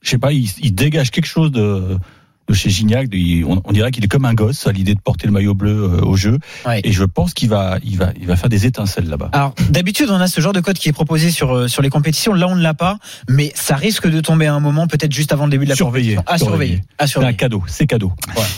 je sais pas, il, il dégage quelque chose de, de chez Gignac. On, on dirait qu'il est comme un gosse à l'idée de porter le maillot bleu euh, au jeu. Ouais. Et je pense qu'il va, il va, il va faire des étincelles là-bas. Alors d'habitude on a ce genre de code qui est proposé sur euh, sur les compétitions. Là on ne l'a pas, mais ça risque de tomber à un moment, peut-être juste avant le début de la Surveiller, compétition. À surveiller. surveiller. C'est un cadeau, c'est cadeau.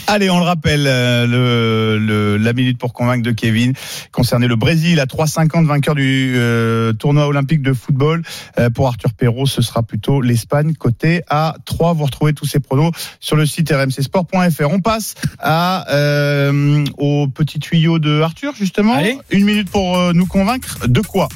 Allez, on le rappelle, euh, le, le- la minute pour convaincre de Kevin concernait le Brésil à 3,50 vainqueur du euh, tournoi olympique de football. Euh, pour Arthur Perrault, ce sera plutôt l'Espagne côté à 3. Vous retrouvez tous ces pronos sur le site rmcsport.fr. On passe à euh, au petit tuyau de Arthur justement. Allez. Une minute pour euh, nous convaincre de quoi?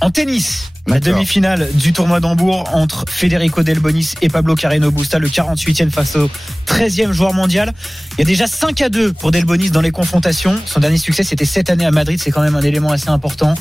En tennis, la demi-finale du tournoi d'Hambourg entre Federico Delbonis et Pablo Carreno Busta, le 48e face au 13e joueur mondial. Il y a déjà 5 à 2 pour Delbonis dans les confrontations. Son dernier succès, c'était cette année à Madrid. C'est quand même un élément assez important.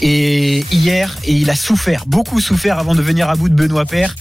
Et hier, et il a souffert, beaucoup souffert avant de venir à bout de Benoît Paire.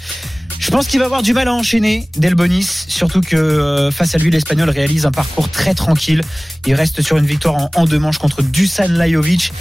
Je pense qu'il va avoir du mal à enchaîner Delbonis, surtout que euh, face à lui, l'Espagnol réalise un parcours très tranquille. Il reste sur une victoire en, en deux manches contre Dusan Lajovic.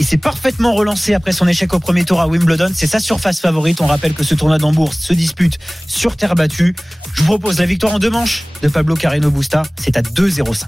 Il s'est parfaitement relancé après son échec au premier tour à Wimbledon. C'est sa surface favorite. On rappelle que ce tournoi d'Hambourg se dispute sur terre battue. Je vous propose la victoire en deux manches de Pablo Carreno Busta. C'est à 2-0-5.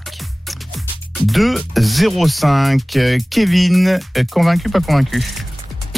2-0-5. Euh, Kevin, convaincu, pas convaincu?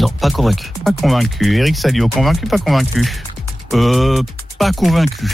Non, pas convaincu. Pas convaincu. Eric Salio, convaincu, pas convaincu? Euh, pas convaincu.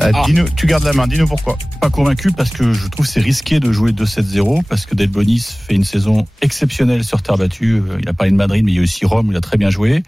Euh, Ah. dis-nous- Tu gardes la main, dis-nous pourquoi. Pas convaincu parce que je trouve c'est risqué de jouer 2-7-0 parce que Delbonis fait une saison exceptionnelle sur terre battue. Euh, Il a parlé de Madrid, mais il y a aussi Rome, où il a très bien joué.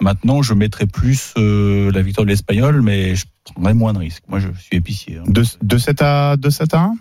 Maintenant, je mettrais plus euh, la victoire de l'Espagnol, mais je prendrais moins de risques. Moi, je suis épicier. hein. De, de 7 à, de 7 à 1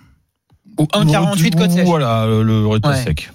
Ou 1,48 côte sèche. Voilà, le retour Ouais. sec.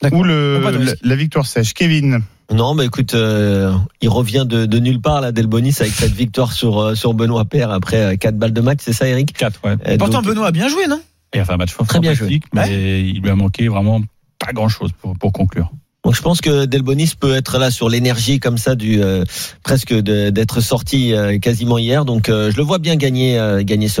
D'accord. Ou le, la, la victoire sèche. Kevin, Non, mais écoute, euh, il revient de, de nulle part là, Delbonis avec cette victoire sur euh, sur Benoît Paire après euh, quatre balles de match, c'est ça, Eric 4, ouais. Euh, Pourtant, donc- Benoît a bien joué, non? Il a fait un match Très bien fantastique, mais il lui a manqué vraiment pas grand-chose pour, pour conclure. Donc je pense que Delbonis peut être là sur l'énergie comme ça du euh, presque d'être sorti euh, quasiment hier. Donc euh, je le vois bien gagner euh, gagner ce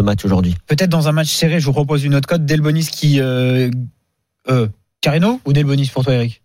match aujourd'hui. Peut-être dans un match serré, je vous propose une autre cote. Delbonis qui. Euh, euh, Carreno ou Delbonis pour toi, Eric?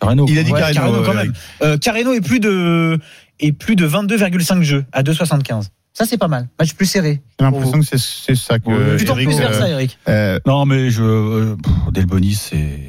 Carreno, il a dit Ouais, Carreno, Carreno, quand même. Euh, Carreno est plus de est plus de 22,5 jeux à 2,75. Ça c'est pas mal. Match plus serré. J'ai l'impression que c'est ça que tends Eric, plus vers euh, ça, Eric. euh, Non, mais je. euh, Delbonis, c'est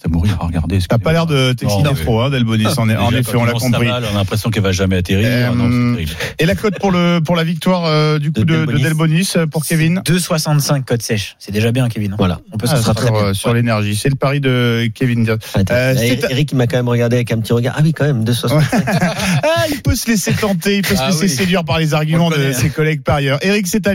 c'est à mourir à regarder. T'as pas l'air de t'exciter trop, hein, Delbonis. En, effet, on l'a compris. on a l'impression qu'elle va jamais atterrir. Euh, Non. Et la cote pour le pour la victoire euh, du coup De de, de Delbonis. Euh, pour Kevin. 2,65 cote sèche. C'est déjà bien, Kevin. Voilà. On peut Ah, se sera sur, très bien. euh, sur l'énergie. C'est le pari de Kevin. Attends, Euh, Eric il m'a quand même regardé avec un petit regard. Ah oui, quand même 2,65. Ah, il peut se laisser tenter, il peut se Ah laisser séduire par les arguments de connaît. ses collègues parieurs. Eric, c'est ta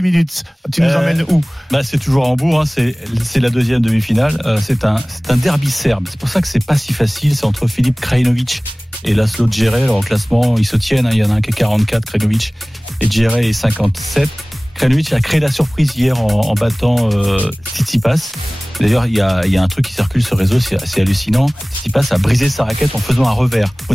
minute. Tu nous emmènes où? Bah, c'est toujours à Hambourg, hein, c'est c'est la deuxième demi-finale. C'est un, c'est un derby serbe. C'est pour ça que c'est pas si facile. C'est entre Philippe Krajinovic et Laszlo Djere. Alors au classement, ils se tiennent. hein. Il y en a un qui est 44, Krajinovic, et Djere est 57. Krajinovic a créé la surprise hier en, battant euh, Tsitsipas. D'ailleurs, il y a, un truc qui circule sur réseau, c'est assez hallucinant. Tsitsipas a brisé sa raquette en faisant un revers au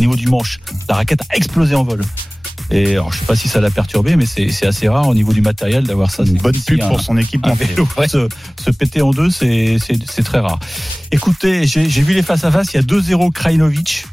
niveau du manche. La raquette a explosé en vol. Et alors, je sais pas si ça l'a perturbé, mais c'est c'est assez rare au niveau du matériel d'avoir ça. Une bonne pub un- pour son équipe un vélo se, se péter en deux, c'est c'est- c'est très rare. Écoutez, j'ai j'ai vu les face à face. Il y a 2-0 Krajinovic.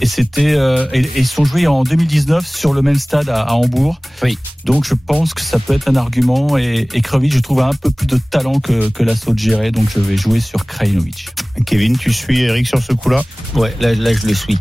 Et c'était euh, et, et ils sont joués en 2019 sur le même stade à, à Hambourg. Oui. Donc je pense que ça peut être un argument. Et, et je trouve a un peu plus de talent que, que l'assaut de Géré. Donc je vais jouer sur Krajinovic. Kevin, tu suis Eric sur ce coup-là? Ouais, là, là je le suis.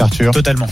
Arthur? Totalement.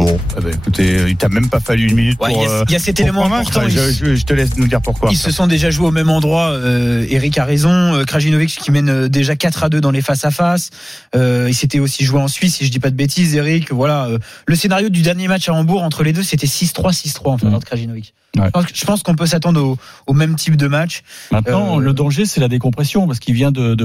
Bon, eh ben, écoutez, il t'a même pas fallu une minute Ouais, pour. il y a- euh, il y a cet élément important. Je, je- je te laisse nous dire pourquoi. Ils se sont déjà joués au même endroit. Euh, Eric a raison. Euh, Krajinovic qui mène déjà 4 à 2 dans les face à face. Euh, il s'était aussi joué en Suisse, si je dis pas de bêtises, Eric. Voilà. euh, le scénario du dernier match à Hambourg entre les deux, c'était 6-3, 6-3 en faveur de Krajinovic. Ouais. Je pense qu'on peut s'attendre au, au même type de match. Maintenant, Euh, le danger, c'est la décompression parce qu'il vient de, de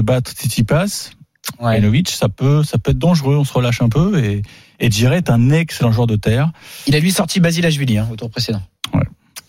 battre Tsitsipas. Krajinovic, ça peut, ça peut être dangereux. On se relâche un peu. Et, et Djere est un excellent joueur de terre. Il a lui sorti Basilashvili hein, au tour précédent.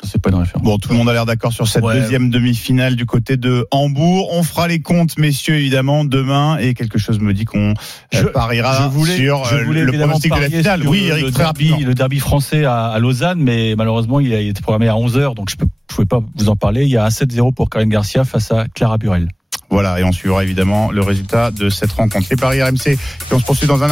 C'est pas une référence. Bon, tout le monde a l'air d'accord sur cette Ouais. deuxième demi-finale du côté de Hambourg. On fera les comptes, messieurs, évidemment, demain. Et quelque chose me dit qu'on euh, Je- pariera je voulais, sur je euh, voulais le pronostic de la finale. Oui, le, Eric, le derby, le derby français à, à Lausanne, mais malheureusement, il a été programmé à 11h, donc je ne pouvais pas vous en parler. Il y a un 7-0 pour Karen Garcia face à Clara Burel. Voilà, et on suivra évidemment le résultat de cette rencontre. Les paris RMC qui on se poursuit dans un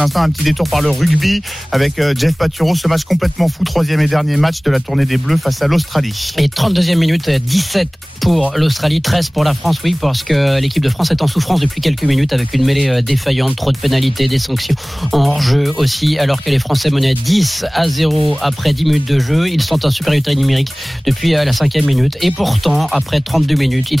instant. Un petit détour par le rugby avec euh, Jeff Paturo. Ce match complètement fou, troisième et dernier match de la tournée des Bleus face à l'Australie. Et 32e minute, 17 pour l'Australie, 13 pour la France, oui, parce que l'équipe de France est en souffrance depuis quelques minutes avec une mêlée euh, défaillante, trop de pénalités, des sanctions en hors-jeu aussi, alors que les Français menaient 10 à 0 après 10 minutes de jeu. Ils sont en supériorité numérique depuis euh, la cinquième minute. Et pourtant, après 32 minutes, ils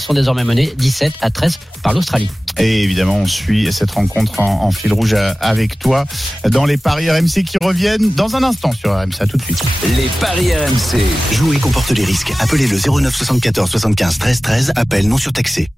sont désormais menés 17 à 13 par l'Australie. Et évidemment, on suit cette rencontre en, en fil rouge euh, avec toi dans les paris RMC qui reviennent dans un instant sur RMC. À tout de suite. Les paris RMC. Jouer comporte les risques. Appelez le 09 74 75 13 13. Appel non surtaxé.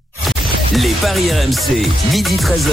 Les paris RMC, midi 13h.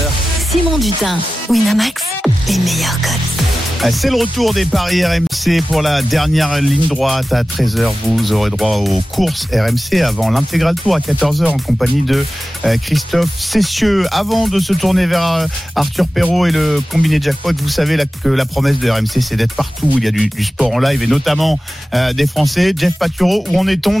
Simon Dutin, Winamax, les meilleurs codes. Ah, C'est le retour des paris RMC pour la dernière ligne droite. À 13h, vous aurez droit aux courses RMC avant l'intégral tour à 14h en compagnie de euh, Christophe Cessieux. Avant de se tourner vers euh, Arthur Perrault et le combiné jackpot, vous savez que la promesse de RMC, c'est d'être partout. Il y a du, sport en live et notamment euh, des Français. Jeff Paturo, où en est-on?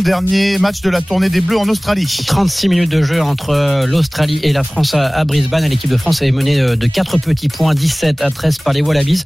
Dernier match de la tournée des Bleus en Australie. 36 minutes de jeu entre l'Australie et la France à Brisbane. L'équipe de France est menée de 4 petits points, 17 à 13 par les Wallabies.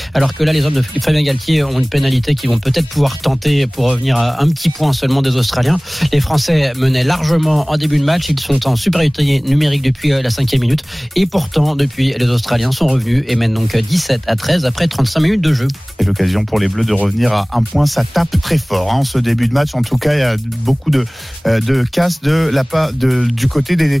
Que là, les hommes de Fabien Galtier ont une pénalité qui vont peut-être pouvoir tenter pour revenir à un petit point seulement des Australiens. Les Français menaient largement en début de match. Ils sont en supériorité numérique depuis euh, la cinquième minute. Et pourtant, depuis, les Australiens sont revenus et mènent donc 17 à 13 après 35 minutes de jeu. C'est l'occasion pour les Bleus de revenir à un point. Ça tape très fort hein, en ce début de match. En tout cas, il y a beaucoup de, euh, de casse de la de, du côté des,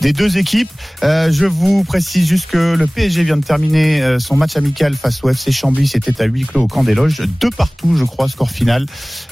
des deux équipes. Euh, je vous précise juste que le PSG vient de terminer euh, son match amical face au FC Chambly. C'était à huis clos au camp des loges. Deux partout, je crois, score final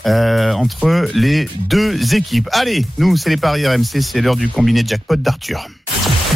euh, entre les deux équipes. Allez, nous, c'est les paris RMC. C'est l'heure du combiné jackpot d'Arthur.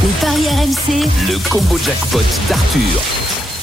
Les paris RMC, Le combo jackpot d'Arthur.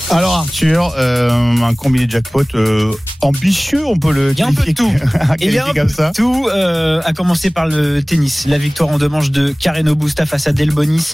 Alors Arthur, euh, un combiné jackpot euh, ambitieux, on peut le Il y a un peu de qualifier, tout. Il y qualifier a un peu comme de ça. tout, euh, à commencer par le tennis. La victoire en deux manches de Carreno Busta face à Delbonis.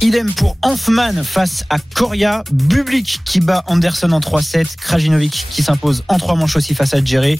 Idem pour Hanfman face à Coria. Bublik qui bat Anderson en 3-7. Krajinovic qui s'impose en trois manches aussi face à Djere.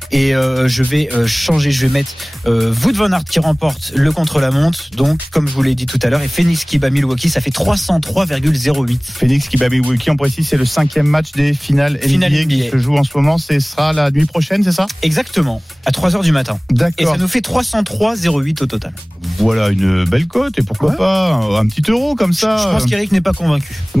Et euh, je vais euh, changer, je vais mettre euh, Wood Van Aert qui remporte le contre-la-montre. Donc, comme je vous l'ai dit tout à l'heure, et Phoenix qui bat Milwaukee, ça fait 303,08. Phoenix qui bat Milwaukee, on précise, c'est le cinquième match des finales Finale NBA, qui se joue en ce moment. Ce sera la nuit prochaine, c'est ça? Exactement, à 3h du matin. Et D'accord. ça nous fait 303,08 au total. Voilà une belle cote et pourquoi Ouais. pas un, un petit euro comme ça. Je pense qu'Eric n'est pas convaincu. Je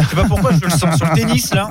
sais pas pourquoi je le sens sur le tennis là.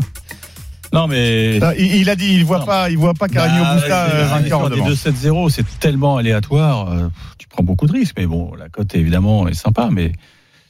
Non, mais. Ah, il, il a dit, il voit Non. pas, il voit pas Carigno Bah, Busta euh, vainqueur devant. 2-7-0, c'est tellement aléatoire. euh, tu prends beaucoup de risques. Mais bon, la cote, évidemment, est sympa. Mais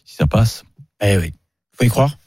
si ça passe. Eh oui, faut y croire.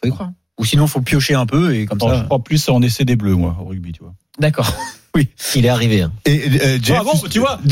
Faut y croire. Ou sinon, faut piocher un peu et comme je ça. crois plus en essai des bleus, moi, au rugby, tu vois. D'accord. Il est arrivé. hein. Et euh, Jeff, Ah bon, tu vois.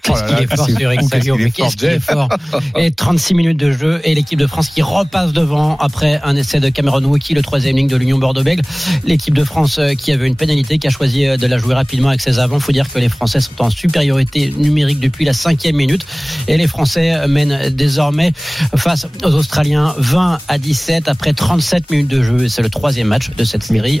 Qu'est-ce qu'il est fort sur mais qu'est-ce qu'il est fort Et 36 minutes de jeu et l'équipe de France qui repasse devant après un essai de Cameron Wauquiez, le troisième ligne de l'Union Bordeaux-Bègles. L'équipe de France euh, qui avait une pénalité, qui a choisi euh, de la jouer rapidement avec ses avants. faut dire que les Français sont en supériorité numérique depuis la cinquième minute et les Français mènent désormais face aux Australiens 20 à 17 après 37 minutes de jeu. Et c'est le troisième match de cette série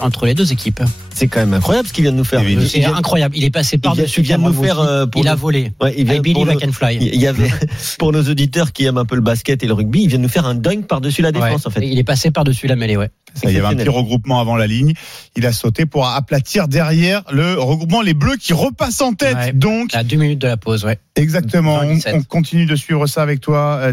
entre les deux équipes. C'est quand même incroyable ce qu'il vient de nous faire. C'est vient- incroyable. Il est passé il vient- par-dessus. il vient de nous faire, euh, pour Il a volé. Ouais, il I vient believe pour I nos- can fly. Il y avait, pour nos auditeurs qui aiment un peu le basket et le rugby, il vient de nous faire un dunk par-dessus la défense, en fait. Il est passé par-dessus la mêlée, ouais. Il y avait un petit regroupement avant la ligne. Il a sauté pour aplatir derrière le regroupement. Les Bleus qui repassent en tête. Ouais. Donc, À deux minutes de la pause, ouais. exactement. On, 27. on continue de suivre ça avec toi, euh,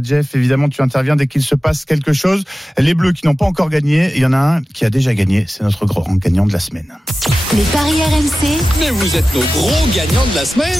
Jeff. Évidemment, tu interviens dès qu'il se passe quelque chose. Les Bleus qui n'ont pas encore gagné. Il y en a un qui a déjà gagné. C'est notre grand gagnant de la semaine. Les paris RMC, Mais vous êtes nos gros gagnants de la semaine.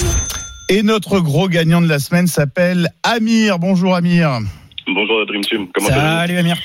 Et notre gros gagnant de la semaine s'appelle Amir. Bonjour Amir. Bonjour la Dream Team, comment Salut Amir.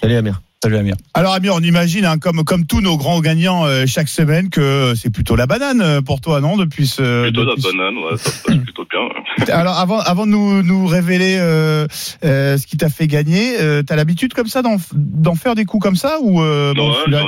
Salut Amir. Salut Amir. Alors Amir, on imagine, hein, comme, comme tous nos grands gagnants euh, chaque semaine, que c'est plutôt la banane euh, pour toi, non Depuis ce, Plutôt la ce- banane, ouais, ça se passe plutôt bien. Alors avant, avant de nous, nous révéler euh, euh, ce qui t'a fait gagner, euh, t'as l'habitude comme ça d'en, faire des coups comme ça ou euh, Non, bon, ouais, celui-là-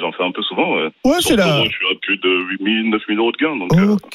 j'en- fais un peu souvent, ouais. C'est. Toro, Je suis à plus de 8000, 9000 euros de gain, donc euh, Ok,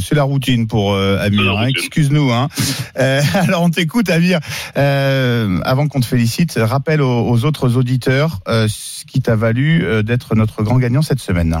c'est la routine pour euh, Amir. hein. Excuse-nous. Hein. Euh, alors on t'écoute, Amir. Avant qu'on te félicite, rappelle aux, aux autres auditeurs ce qui t'a valu d'être notre grand gagnant cette semaine.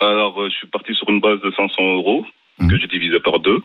alors je suis parti sur une base de 500 euros, Mhm. que j'ai divisé par deux.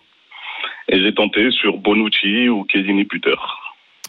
Et j'ai tenté sur Bonucci ou Chiellini Puter.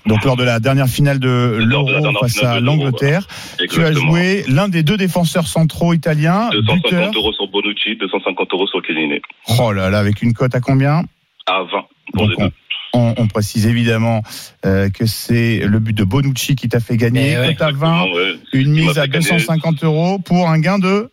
Donc lors de la dernière finale de l'Euro face à l'Angleterre, tu as joué l'un des deux défenseurs centraux italiens, 250 buteur. euros sur Bonucci, 250 euros sur Chiellini. Oh là là, avec une cote à combien? À 20 pour Donc, les deux. On, on précise évidemment euh, que c'est le but de Bonucci qui t'a fait gagner. Ouais. Cote à 20, Exactement, ouais. une mise à fait gagner 250 euros pour un gain de.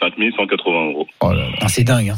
5180 euros. Oh là là, Ah, c'est dingue. Hein.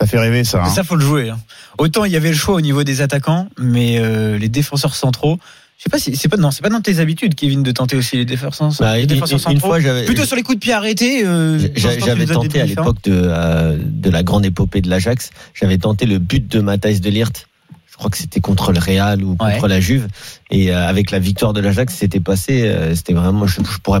Ça fait rêver ça. hein. Ça, faut le jouer. hein. Autant il y avait le choix au niveau des attaquants, mais euh, les défenseurs centraux. Je sais pas si c'est pas non, c'est pas dans tes habitudes, Kevin, de tenter aussi les défenseurs, Bah, les une, défenseurs une- une centraux. fois, j'avais. Plutôt sur les coups de pied arrêtés. euh, J'avais tenté à l'époque de, euh, de la grande épopée de l'Ajax, j'avais tenté le but de Matthijs de Ligt. Je crois que c'était contre le Real ou contre Ouais. la Juve. Et euh, avec la victoire de l'Ajax, c'était passé. euh, C'était vraiment. Je, je pourrais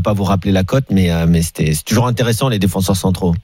pas vous rappeler la cote, mais euh, mais c'était c'est toujours intéressant les défenseurs centraux.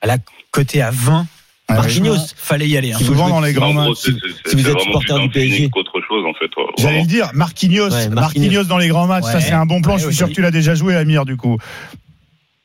À la côté à 20. Ouais, Marquinhos. Fallait y aller. hein. Souvent dans les grands matchs. si vous êtes supporter plus du PSG. qu'autre chose, en fait. ouais. J'allais le dire, Marquinhos. Ouais, Marquinhos. Marquinhos. dans les grands matchs, ça c'est un bon plan. Ouais, je suis sûr que tu l'as déjà joué, Amir, du coup.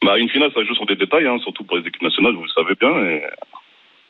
Bah, une finale, ça joue sur des détails, hein, surtout pour les équipes nationales, vous le savez bien. Et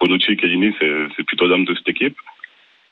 Bonucci et Chiellini, c'est c'est plutôt l'âme de cette équipe.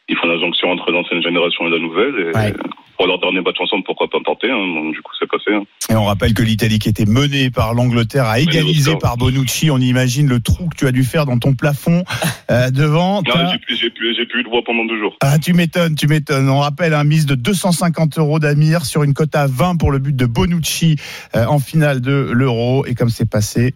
Ils font la jonction entre l'ancienne génération et la nouvelle. Et Ouais. Pour leur dernier match ensemble, pourquoi pas tenter hein, donc, Du coup, c'est passé. hein. Et on rappelle que l'Italie qui était menée par l'Angleterre a égalisé par Bonucci. On imagine le trou que tu as dû faire dans ton plafond euh, devant. J'ai plus, j'ai plus, j'ai plus eu de voix pendant deux jours. Ah, tu m'étonnes, tu m'étonnes. On rappelle un mise de 250 euros d'Amir sur une cote à 20 pour le but de Bonucci euh, en finale de l'Euro. Et comme c'est passé,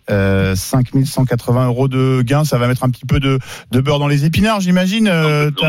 euh, 5180 euros de gain, ça va mettre un petit peu de, de beurre dans les épinards, j'imagine. Euh. Tu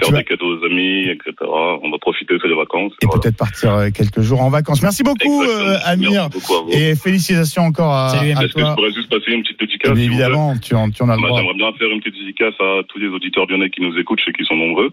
Faire des cadeaux aux amis, etc. On va profiter, vacances. et voilà. peut-être partir euh, quelques jours en vacances. Merci beaucoup, euh, Amir. Merci beaucoup à vous. Et félicitations encore à, Salut, à Est-ce que je pourrais juste passer une petite dédicace évidemment, tu en, tu en as le Moi, droit. J'aimerais bien faire une petite dédicace à tous les auditeurs lyonnais qui nous écoutent, je sais qu'ils sont nombreux,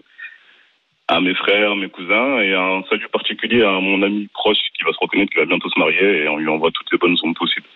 à mes frères, mes cousins, et un salut particulier à mon ami proche qui va se reconnaître qu'il va bientôt se marier, et on lui envoie toutes les bonnes ondes possibles.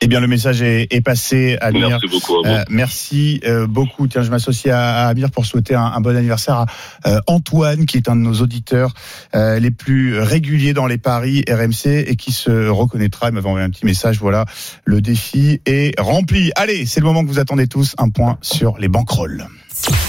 Eh bien, le message est, est passé, Amir. Merci beaucoup à vous. Euh, merci euh, beaucoup. Tiens, je m'associe à, à Amir pour souhaiter un, un bon anniversaire à euh, Antoine, qui est un de nos auditeurs euh, les plus réguliers dans les paris RMC et qui se reconnaîtra. Il m'avait envoyé un petit message. Voilà, le défi est rempli. Allez, c'est le moment que vous attendez tous. Un point sur les banquerolles.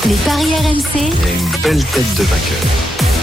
Les paris RMC, a une belle tête de vainqueur.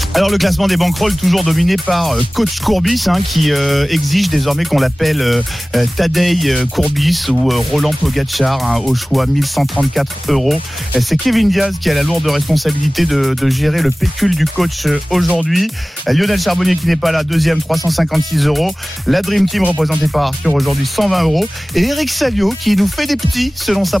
Alors le classement des banquerolles toujours dominé par euh, coach Courbis hein, qui euh, exige désormais qu'on l'appelle euh, euh, Tadej euh, Courbis ou euh, Roland Pogacar hein, au choix 1134 euros. C'est Kevin Diaz qui a la lourde responsabilité de, de gérer le pécule du coach aujourd'hui. Lionel Charbonnier qui n'est pas là, deuxième 356 euros. La Dream Team représentée par Arthur aujourd'hui 120 euros. Et Eric Salio qui nous fait des petits selon sa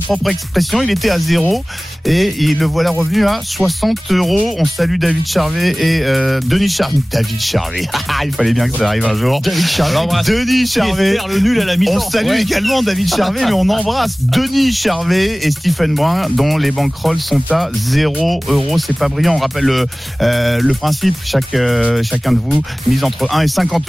propre expression. Il était à zéro et il le voilà revenu à 60 euros. On salue David Charvet et euh, Denis Charvet. David Charvet. Ah, il fallait bien que ça arrive un jour. David Charvet. Denis Charvet. faire le nul à la mi-temps. On salue Ouais. également David Charvet, mais on embrasse Denis Charvet et Stephen Brun, dont les banquerolles sont à 0 euros. C'est pas brillant. On rappelle le, euh, le principe. Chaque, euh, chacun de vous mise entre 1 et 50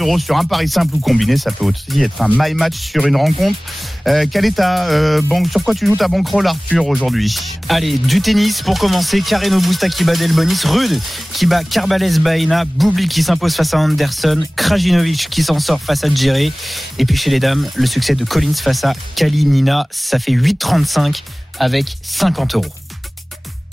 euros sur un pari simple ou combiné. Ça peut aussi être un my match sur une rencontre. Euh, quelle est ta euh, banque Sur quoi tu joues ta banquerolle, Arthur, aujourd'hui? Allez, du tennis pour commencer. Carreno Busta qui bat Delbonis. Rude qui bat Carbales Baena. Boubli qui s'impose face à Anderson. Krajinovic qui s'en sort face à Djere. Et puis chez les dames, le succès de Collins face à Kalinina. Ça fait 8,35 avec 50 euros.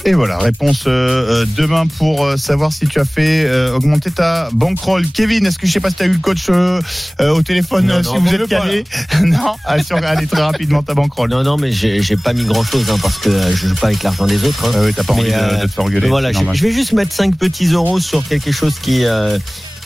Et voilà, réponse euh, euh, demain pour euh, savoir si tu as fait euh, augmenter ta bankroll. Kevin, est-ce que je sais pas si tu as eu le coach euh, au téléphone Non, euh, non, si vous êtes calé Non, allez, très rapidement ta bankroll. Non, non, mais j'ai pas mis grand chose parce que je joue pas avec l'argent des autres. hein. Ah oui, t'as pas Mais, envie de, de te faire engueuler. voilà, je, vais juste mettre 5 petits euros sur quelque chose qui euh,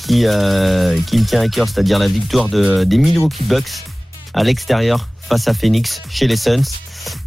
qui euh, qui me tient à cœur, c'est-à-dire la victoire de, des Milwaukee Bucks à l'extérieur face à Phoenix chez les Suns.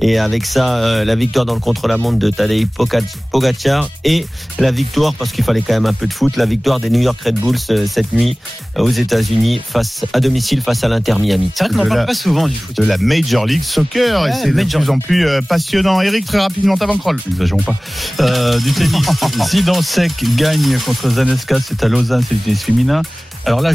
Et avec ça, euh, la victoire dans le contre-la-montre de Tadej Pogac- Pogacar et la victoire, parce qu'il fallait quand même un peu de foot, la victoire des New York Red Bulls euh, cette nuit euh, aux États-Unis face à domicile face à l'Inter Miami. C'est vrai qu'on n'en parle la- pas souvent du foot. de la Major League Soccer Ouais, et c'est de plus en plus euh, passionnant. Eric, très rapidement ta bankroll. N'exagérons pas. Euh, du tennis. Zidansek gagne contre Zaneska, c'est à Lausanne, c'est du tennis féminin. Alors là,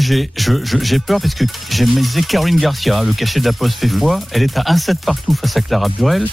j'ai je- je- j'ai peur parce que j'ai misé Caroline Garcia, hein, le cachet de la poste fait foi. Elle est à 1-7 partout face à Clara Burel.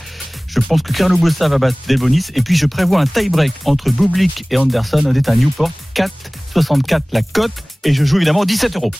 Je pense que Carlo Bossa va battre Delbonis. Et puis, je prévois un tie-break entre Bublik et Anderson. On est à Newport. 4,64 la cote. Et je joue évidemment 17 euros.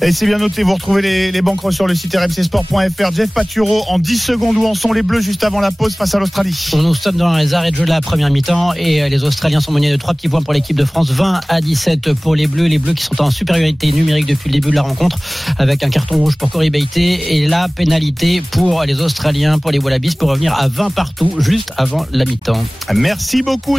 Et c'est bien noté, vous retrouvez les, les banques sur le site rmcsport.fr. Jeff Paturo, en 10 secondes, où en sont les Bleus juste avant la pause face à l'Australie? Nous sommes dans les arrêts de jeu de la première mi-temps et euh, les Australiens sont menés de 3 petits points pour l'équipe de France, 20 à 17 pour les Bleus. Les Bleus qui sont en supériorité numérique depuis le début de la rencontre avec un carton rouge pour Corey Beité et la pénalité pour les Australiens, pour les Wallabies pour revenir à 20 partout juste avant la mi-temps. Merci beaucoup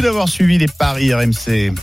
d'avoir suivi les paris RMC.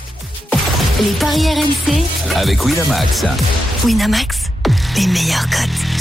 Les paris RMC. Avec Winamax. Winamax, les meilleurs cotes.